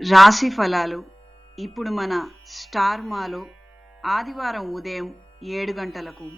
రాశి ఫలాలు. ఇప్పుడు మన స్టార్ మాలో ఆదివారం ఉదయం ఏడు గంటలకు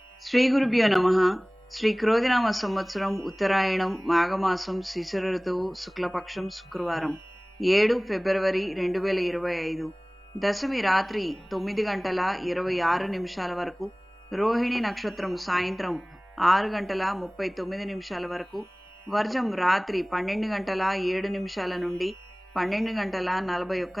శ్రీ గురుభ్యో నమ. శ్రీ క్రోధినామ సంవత్సరం ఉత్తరాయణం మాఘమాసం శిశుర ఋతువు శుక్లపక్షం శుక్రవారం. ఏడు ఫిబ్రవరి రెండు వేల ఇరవై ఐదు. దశమి రాత్రి తొమ్మిది గంటల ఇరవై ఆరు నిమిషాల వరకు. రోహిణి నక్షత్రం సాయంత్రం ఆరు గంటల ముప్పై తొమ్మిది నిమిషాల వరకు. వర్జం రాత్రి పన్నెండు గంటల ఏడు నిమిషాల నుండి పన్నెండు గంటల నలభై ఒక్క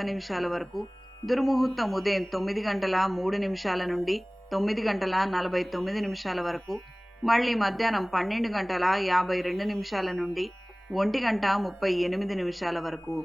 నిమిషాల వరకు దుర్ముహూర్తం ఉదయం తొమ్మిది గంటల మూడు నిమిషాల నుండి తొమ్మిది గంటల నలభై తొమ్మిది నిమిషాల వరకు మళ్ళీ మధ్యాహ్నం పన్నెండు గంటల యాభై రెండు నిమిషాల నుండి ఒంటి గంట ముప్పై ఎనిమిది నిమిషాల వరకు.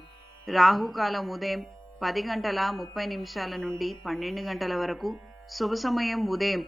రాహుకాలం ఉదయం పది గంటల ముప్పై నిమిషాల నుండి పన్నెండు గంటల వరకు శుభ సమయం ఉదయం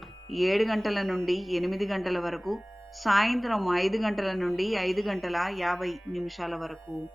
ఏడు గంటల నుండి ఎనిమిది గంటల వరకు సాయంత్రం ఐదు గంటల నుండి ఐదు గంటల యాభై నిమిషాల వరకు.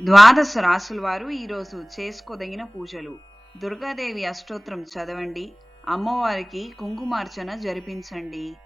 ద్వాదశ రాసుల వారు ఈరోజు చేసుకోదగిన పూజలు. దుర్గాదేవి అష్టోత్రం చదవండి. అమ్మవారికి కుంకుమార్చన జరిపించండి.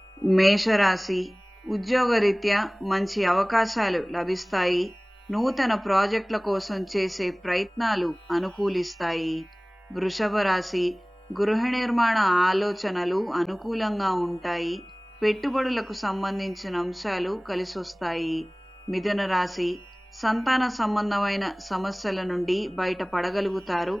మేషరాశి ఉద్యోగరీత్యా మంచి అవకాశాలు లభిస్తాయి. నూతన ప్రాజెక్టుల కోసం చేసే ప్రయత్నాలు అనుకూలిస్తాయి. వృషభ రాశి గృహ నిర్మాణ ఆలోచనలు అనుకూలంగా ఉంటాయి. పెట్టుబడులకు సంబంధించిన అంశాలు కలిసొస్తాయి. మిథున రాశి సంతాన సంబంధమైన సమస్యల నుండి బయటపడగలుగుతారు.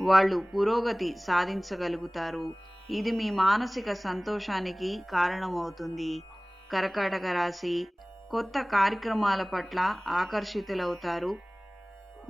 వాళ్ళు పురోగతి సాధించగలుగుతారు. ఇది మీ మానసిక సంతోషానికి కారణమవుతుంది. కర్కాటక రాశి కొత్త కార్యక్రమాల పట్ల ఆకర్షితులవుతారు.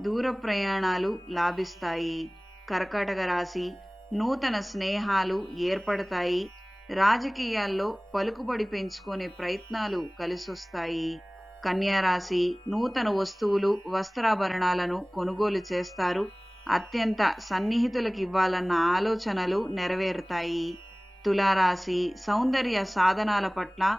దూర ప్రయాణాలు లాభిస్తాయి. కర్కాటక రాశి నూతన స్నేహాలు ఏర్పడతాయి. రాజకీయాల్లో పలుకుబడి పెంచుకునే ప్రయత్నాలు కలిసొస్తాయి. కన్యారాశి నూతన వస్తువులు వస్త్రాభరణాలను కొనుగోలు చేస్తారు. అత్యంత సన్నిహితులకు ఇవ్వాలన్న ఆలోచనలు నెరవేరుతాయి. తులారాశి సౌందర్య సాధనాల పట్ల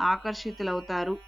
ఆకర్షితులవుతారు.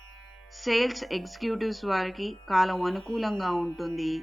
సేల్స్ ఎగ్జిక్యూటివ్స్ వారికి కాలం అనుకూలంగా ఉంటుంది.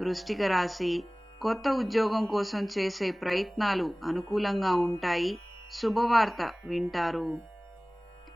వృష్టిక రాశి కొత్త ఉద్యోగం కోసం చేసే ప్రయత్నాలు అనుకూలంగా ఉంటాయి. శుభవార్త వింటారు.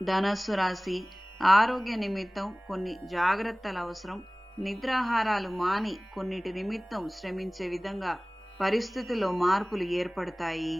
ధనస్సు రాశి ఆరోగ్య నిమిత్తం కొన్ని జాగ్రత్తలు అవసరం. నిద్రాహారాలు మాని కొన్నిటి నిమిత్తం శ్రమించే విధంగా పరిస్థితుల్లో మార్పులు ఏర్పడతాయి.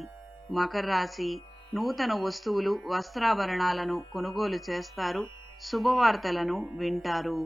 మకర రాశి నూతన వస్తువులు వస్త్రాభరణాలను కొనుగోలు చేస్తారు. శుభవార్తలను వింటారు.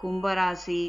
కుంభరాశి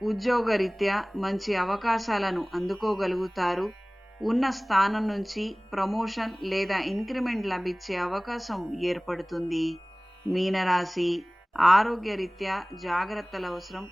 ఉద్యోగరీత్యా మంచి అవకాశాలను అందుకోగలుగుతారు. ఉన్న స్థానం నుంచి ప్రమోషన్ లేదా ఇంక్రిమెంట్ లభించే అవకాశం ఏర్పడుతుంది. మీనరాశి ఆరోగ్యరీత్యా జాగ్రత్తలు అవసరం.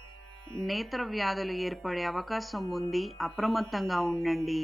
నేత్ర వ్యాధులు ఏర్పడే అవకాశం ఉంది. అప్రమత్తంగా ఉండండి.